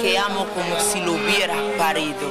que amo como si lo hubieras parido.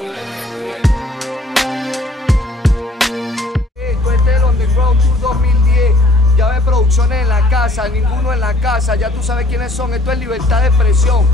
Esto es el Underground Tour 2010. Ya ve producciones en la casa, ninguno en la casa. Ya tú sabes quiénes son. Esto es libertad de expresión.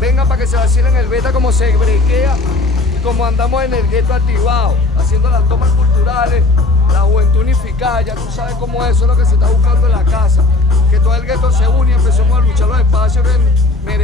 Vengan para que se vacilen el beta como se brequea y como andamos en el gueto activado, haciendo las tomas culturales, la juventud unificada. Ya tú sabes cómo es, eso es lo que se está buscando en la casa. Que todo el gueto se une y empecemos a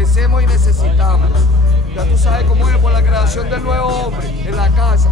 merecemos y necesitamos. Ya tú sabes cómo es por la creación del nuevo hombre en la casa 2010.